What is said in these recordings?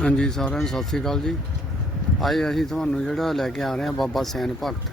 ਹਾਂਜੀ ਸਾਰਿਆਂ ਨੂੰ ਸਤਿ ਸ੍ਰੀ ਅਕਾਲ ਜੀ। ਅੱਜ ਅਸੀਂ ਤੁਹਾਨੂੰ ਜਿਹੜਾ ਲੈ ਕੇ ਆ ਰਹੇ ਹਾਂ ਬਾਬਾ ਸੈਨ ਭਗਤ।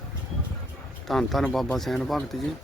ਧੰਨ ਧੰਨ ਬਾਬਾ ਸੈਨ ਭਗਤ ਜੀ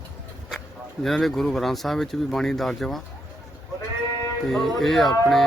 ਜਿਨ੍ਹਾਂ ਦੇ ਗੁਰੂ ਗ੍ਰੰਥ ਸਾਹਿਬ ਵਿੱਚ ਵੀ ਬਾਣੀ ਦਰਜ ਵਾ। ਤੇ ਇਹ ਆਪਣੇ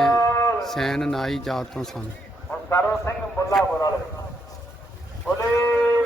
ਸੈਨ ਨਾਈ ਜਾਤ ਤੋਂ ਸਨ।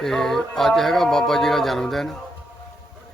ਤੇ ਅੱਜ ਹੈਗਾ ਬਾਬਾ ਜੀ ਦਾ ਜਨਮ ਦਿਨ।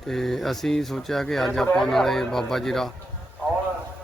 ਤੇ ਅਸੀਂ ਸੋਚਿਆ ਕਿ ਅੱਜ ਆਪਾਂ ਨਾਲੇ ਬਾਬਾ ਜੀ ਦਾ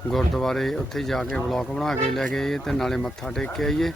ਗੁਰਦੁਆਰੇ ਉੱਥੇ ਜਾ ਕੇ ਵਲੌਗ ਬਣਾ ਕੇ ਲੈ ਕੇ ਆਈਏ ਤੇ ਨਾਲੇ ਮੱਥਾ ਟੇਕ ਕੇ ਆਈਏ।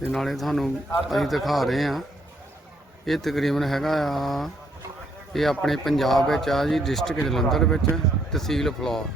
ਤੇ ਨਾਲੇ ਤੁਹਾਨੂੰ ਅਸੀਂ ਦਿਖਾ ਰਹੇ ਹਾਂ। ਇਹ ਤਕਰੀਬਨ ਹੈਗਾ ਆ, ਇਹ ਆਪਣੇ ਪੰਜਾਬ ਵਿੱਚ ਆ ਜੀ ਡਿਸਟ੍ਰਿਕਟ ਜਲੰਧਰ ਵਿੱਚ, ਤਹਿਸੀਲ ਫਲੌਰ।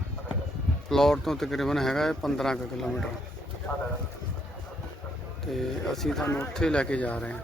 ਫਲੌਰ ਤੋਂ ਤਕਰੀਬਨ ਹੈਗਾ ਇਹ 15 ਕੁ ਕਿਲੋਮੀਟਰ। ਤੇ ਅਸੀਂ ਤੁਹਾਨੂੰ ਉੱਥੇ ਲੈ ਕੇ ਜਾ ਰਹੇ ਹਾਂ।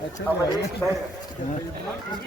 ਅਮਰੀਕ ਸਿੰਘ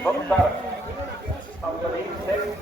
ਮੁਖਤਰ ਅਮਰੀਕ ਸਿੰਘ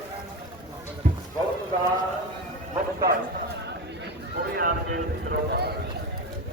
ਬਹੁਤਦਾਰ ਮੁਖਤਰ ਕੋਈ ਆਣ ਕੇ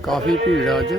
ਕਾਫੀ ਭੀੜ ਆ ਅੱਜ।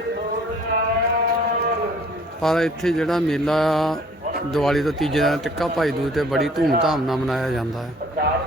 ਪਰ ਇੱਥੇ ਜਿਹੜਾ ਮੇਲਾ ਆ, ਦੀਵਾਲੀ ਤੋਂ ਤੀਜੇ ਦਿਨ ਟਿੱਕਾ ਭਾਈ ਦੂਜ ਤੇ ਬੜੀ ਧੂਮ-ਧਾਮ ਨਾਲ ਮਨਾਇਆ ਜਾਂਦਾ ਹੈ। ਚਾਰ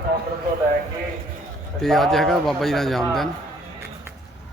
ਤੇ ਅੱਜ ਹੈਗਾ ਬਾਬਾ ਜੀ ਦਾ ਜਨਮ ਦਿਨ।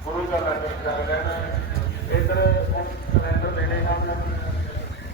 ਗੁਰੂ ਦਾ ਦਰਸ਼ਨ ਕਰ ਰਹੇ ਨੇ ਇਧਰ ਸਿਲੰਡਰ ਲੈਣੇ ਹਨ ਜਿਹੜੇ ਨਵੇਂ ਕੰਮ ਦੇ ਸਾਰੇ ਹਨ ਕਰਦੇ ਹਨ ਆਪ ਨੂੰ ਬੇਨਤੀ ਹੈ ਜਿਹੜੇ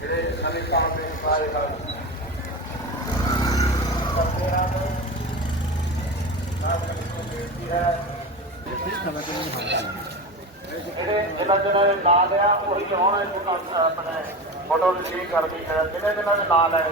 ਜਿਨ੍ਹਾਂ ਜਿਨ੍ਹਾਂ ਦੇ ਨਾਂ ਲਿਆ ਉਹੀ ਆਉਣ ਇਹਨਾਂ ਆਪਣੇ ਫੋਟੋ ਕਲਿੱਕ ਕਰਨੀ ਹੈ ਜਿਹਨੇ ਜਿਹਨਾਂ ਦੇ ਨਾਂ ਲੈਣੇ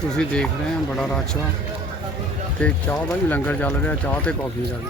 ਤੁਸੀਂ ਦੇਖ ਰਹੇ ਆ ਬੜਾ ਰਸ਼ ਆ ਤੇ ਚਾਹ ਦਾ ਵੀ ਲੰਗਰ ਚੱਲ ਰਿਹਾ, ਚਾਹ ਤੇ ਕੌਫੀ ਦਾ ਵੀ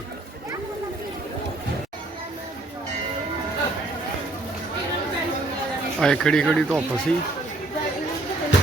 ਆਏ ਖੜੀ ਖੜੀ ਧੁੱਪ ਸੀ।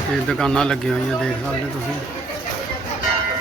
ਤੇ ਦੁਕਾਨਾਂ ਲੱਗੀਆਂ ਹੋਈਆਂ, ਦੇਖ ਸਕਦੇ ਤੁਸੀਂ।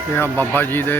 ਤੇ ਆ ਬਾਬਾ ਜੀ ਦੇ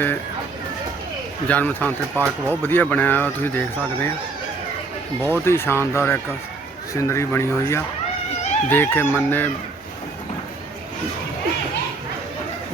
ਜਨਮ ਸਥਾਨ ਤੇ ਪਾਰਕ ਬਹੁਤ ਵਧੀਆ ਬਣਿਆ ਹੋਇਆ, ਤੁਸੀਂ ਦੇਖ ਸਕਦੇ ਆ ਬਹੁਤ ਹੀ ਸ਼ਾਨਦਾਰ ਇੱਕ ਸਿਨਰੀ ਬਣੀ ਹੋਈ ਆ। ਦੇਖ ਕੇ ਮੰਨੇ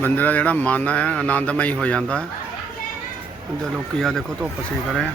ਬੰਦੇ ਦਾ ਜਿਹੜਾ ਮਨ ਹੈ, ਆਨੰਦਮਈ ਹੋ ਜਾਂਦਾ ਹੈ। ਤੇ ਲੋਕੀ ਆ ਦੇਖੋ ਧੁੱਪ ਸੇਕ ਰਹੇ ਆ।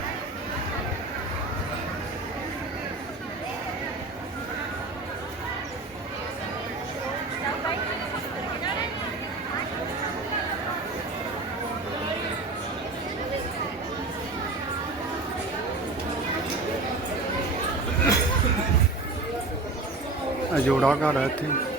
ਜੋੜਾ ਘਰ ਹੈ ਇੱਥੇ।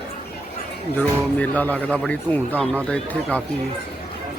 ਜਦੋਂ ਮੇਲਾ ਲੱਗਦਾ, ਬੜੀ ਧੂਮ-ਧਾਮ ਨਾਲ ਤਾਂ ਇੱਥੇ ਕਾਫੀ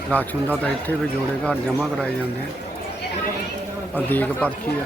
ਰਸ਼ ਹੁੰਦਾ ਤਾਂ ਇੱਥੇ ਵੀ ਜੋੜੇ ਘਰ ਜਮ੍ਹਾਂ ਕਰਾਏ ਜਾਂਦੇ ਆ। ਆ ਦੇਗ ਪਰਚੀ ਆ।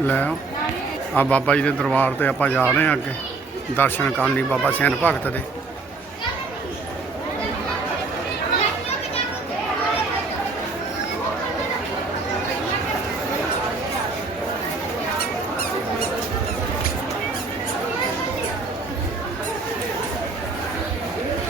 ਲੈ ਆਓ। ਆ ਬਾਬਾ ਜੀ ਦੇ ਦਰਬਾਰ ਤੇ ਆਪਾਂ ਜਾ ਰਹੇ ਹਾਂ ਅੱਗੇ। ਦਰਸ਼ਨ ਕਰਨ ਲਈ ਬਾਬਾ ਸੈਨ ਭਗਤ ਦੇ।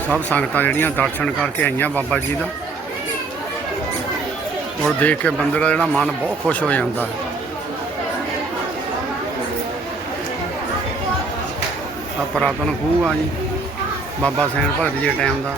ਸਭ ਸੰਗਤਾਂ ਜਿਹੜੀਆਂ ਦਰਸ਼ਨ ਕਰਕੇ ਆਈਆਂ ਬਾਬਾ ਜੀ ਦਾ। ਔਰ ਦੇਖ ਕੇ ਬੰਦੇ ਦਾ ਜਿਹੜਾ ਮਨ ਬਹੁਤ ਖੁਸ਼ ਹੋ ਜਾਂਦਾ ਹੈ। ਆ ਪੁਰਾਤਨ ਖੂਹ ਆ ਜੀ। ਬਾਬਾ ਸੈਨ ਭਗਤ ਜੀ ਦੇ ਟਾਈਮ ਦਾ।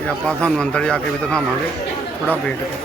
ਇਹ ਆਪਾਂ ਤੁਹਾਨੂੰ ਅੰਦਰ ਜਾ ਕੇ ਵੀ ਦਿਖਾਵਾਂਗੇ। ਥੋੜਾ ਵੇਟ ਕਰੋ।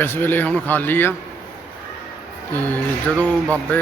ਇਸ ਵੇਲੇ ਹੁਣ ਖਾਲੀ ਆ। ਤੇ ਜਦੋਂ ਬਾਬੇ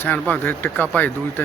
ਸੈਨ ਭਗਤ ਦੇ ਟਿੱਕਾ ਭਾਈ ਦੂਜ ਤੇ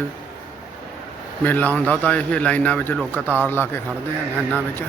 ਮੇਲਾ ਹੁੰਦਾ ਤਾਂ ਇਹ ਲਾਈਨਾਂ ਵਿੱਚ ਲੋਕ ਕਤਾਰ ਲਾ ਕੇ ਖੜਦੇ ਆ, ਲਾਈਨਾਂ ਵਿੱਚ।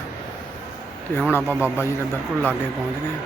ਤੇ ਹੁਣ ਆਪਾਂ ਬਾਬਾ ਜੀ ਦੇ ਬਿਲਕੁਲ ਲਾਗੇ ਪਹੁੰਚ ਗਏ ਹਾਂ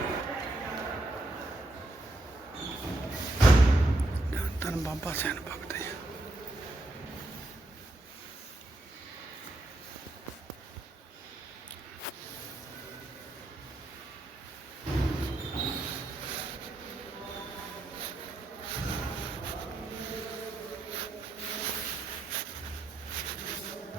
ਧੰਨ ਬਾਬਾ ਸੈਨ ਭਗਤ।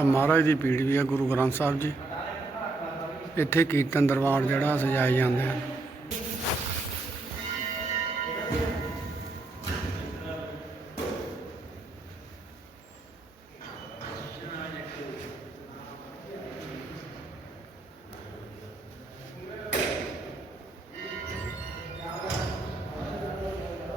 ਆ ਮਹਾਰਾਜ ਦੀ ਪੀੜ ਵੀ ਆ ਗੁਰੂ ਗ੍ਰੰਥ ਸਾਹਿਬ ਜੀ। ਇੱਥੇ ਕੀਰਤਨ ਦਰਬਾਰ ਜਿਹੜਾ ਸਜਾਏ ਜਾਂਦੇ ਆ।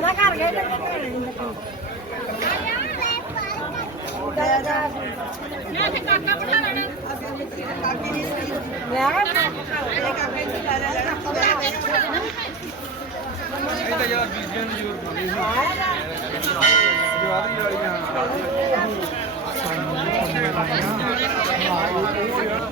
ਆ ਘਰ ਗਏ ਤੇ ਮੈਂ ਤੇ ਕਾਕਾ ਬਣਾ ਲੈਣਾ ਹਾਂ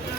ਉਹ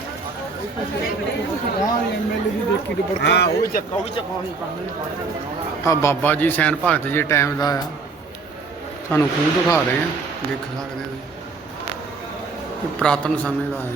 ਵੀ ਚੱਕਾ ਉਹ ਵੀ ਚੱਕਾ ਆ ਬਾਬਾ ਜੀ ਸੈਨ ਭਗਤ ਜੀ ਟਾਈਮ ਦਾ ਆ। ਤੁਹਾਨੂੰ ਖੂਹ ਦਿਖਾ ਰਹੇ ਆ, ਦੇਖ ਸਕਦੇ ਹੋ ਇਹ ਪ੍ਰਾਤਨ ਸਮੇਂ ਦਾ ਹੈ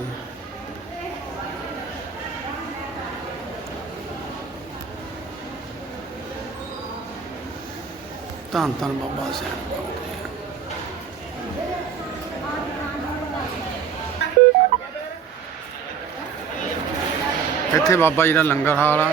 ਧੰਨ ਧੰਨ ਬਾਬਾ ਸੈਨ ਭਗਤ। ਇੱਥੇ ਬਾਬਾ ਜੀ ਦਾ ਲੰਗਰ ਹਾਲ ਆ।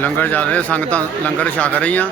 ਲੰਗਰ ਚੱਲ ਰਿਹਾ ਸੰਗਤਾਂ ਲੰਗਰ ਛਕ ਰਹੀਆਂ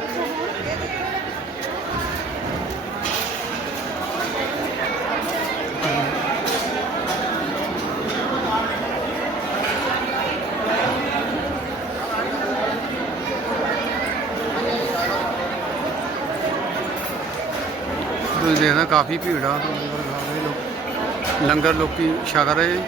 ਤੁਸੀਂ ਦੇਖਦੇ ਕਾਫੀ ਭੀੜ ਆ ਲੰਗਰ ਖਾ ਰਹੇ ਲੋਕ ਲੰਗਰ ਲੋਕੀ ਛਕ ਰਹੇ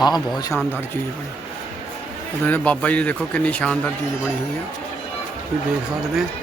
ਆਹ ਬਹੁਤ ਸ਼ਾਨਦਾਰ ਚੀਜ਼ ਬਣੀ ਉਹਦੇ ਬਾਬਾ ਜੀ ਦੀ ਦੇਖੋ ਕਿੰਨੀ ਸ਼ਾਨਦਾਰ ਚੀਜ਼ ਬਣੀ ਹੋਈ ਹੈ ਤੁਸੀਂ ਦੇਖ ਸਕਦੇ ਆ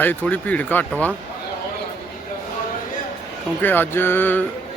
ਅੱਜ ਥੋੜੀ ਭੀੜ ਘੱਟ ਵਾ। ਕਿਉਂਕਿ ਅੱਜ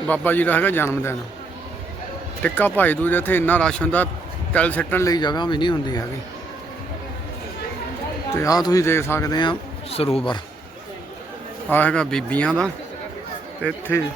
ਬਾਬਾ ਜੀ ਦਾ ਹੈਗਾ ਜਨਮ ਦਿਨ। ਟਿੱਕਾ ਭਾਈ ਦੂਜ ਇੱਥੇ ਇੰਨਾ ਰਸ਼ ਹੁੰਦਾ, ਟੈਲ ਸਿੱਟਣ ਲਈ ਜਗ੍ਹਾ ਵੀ ਨਹੀਂ ਹੁੰਦੀ ਹੈਗੀ। ਤੇ ਆਹ ਤੁਸੀਂ ਦੇਖ ਸਕਦੇ ਆ ਸਰੋਵਰ। ਆ ਹੈਗਾ ਬੀਬੀਆਂ ਦਾ। ਤੇ ਇੱਥੇ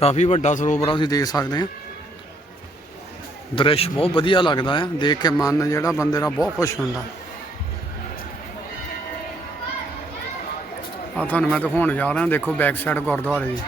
ਕਾਫੀ ਵੱਡਾ ਸਰੋਵਰ ਆ, ਤੁਸੀਂ ਦੇਖ ਸਕਦੇ ਆ। ਦ੍ਰਿਸ਼ ਬਹੁਤ ਵਧੀਆ ਲੱਗਦਾ ਆ, ਦੇਖ ਕੇ ਮਨ ਜਿਹੜਾ ਬੰਦੇ ਦਾ ਬਹੁਤ ਖੁਸ਼ ਹੁੰਦਾ। ਆ ਤੁਹਾਨੂੰ ਮੈਂ ਦਿਖਾਉਣ ਜਾ ਰਿਹਾ, ਦੇਖੋ ਬੈਕ ਸਾਈਡ ਗੁਰਦੁਆਰੇ ਦੀ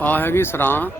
ਆ ਹੈਗੀ ਸਰਾਂ।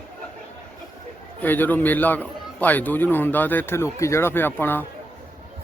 ਇਹ ਜਦੋਂ ਮੇਲਾ ਭਾਈ ਦੂਜ ਨੂੰ ਹੁੰਦਾ ਤੇ ਇੱਥੇ ਲੋਕੀ ਜਿਹੜਾ ਫੇ ਆਪਣਾ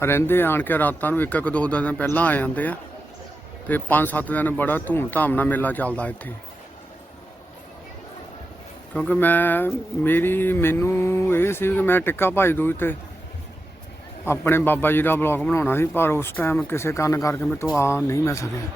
ਰਹਿੰਦੇ ਆਣ ਕੇ ਰਾਤਾਂ ਨੂੰ ਇੱਕ ਇੱਕ ਦੋ ਦੋ ਦਿਨ ਪਹਿਲਾਂ ਆ ਜਾਂਦੇ ਆ। ਤੇ 5-7 ਦਿਨ ਬੜਾ ਧੂਮ-ਧਾਮ ਨਾਲ ਮੇਲਾ ਚੱਲਦਾ ਇੱਥੇ। ਕਿਉਂਕਿ ਮੈਂ, ਮੇਰੀ, ਮੈਨੂੰ ਇਹ ਸੀ ਕਿ ਮੈਂ ਟਿੱਕਾ ਭਾਈ ਦੂਜ ਤੇ ਆਪਣੇ ਬਾਬਾ ਜੀ ਦਾ ਬਲੌਗ ਬਣਾਉਣਾ ਸੀ, ਪਰ ਉਸ ਟਾਈਮ ਕਿਸੇ ਕਾਰਨ ਕਰਕੇ ਮੇਰੇ ਤੋਂ ਆ ਨਹੀਂ ਮੈਂ ਸਕਿਆ।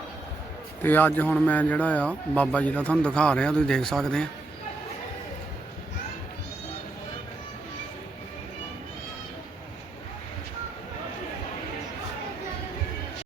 ਤੇ ਅੱਜ ਹੁਣ ਮੈਂ ਜਿਹੜਾ ਆ, ਬਾਬਾ ਜੀ ਦਾ ਤੁਹਾਨੂੰ ਦਿਖਾ ਰਿਹਾ, ਤੁਸੀਂ ਦੇਖ ਸਕਦੇ ਆ।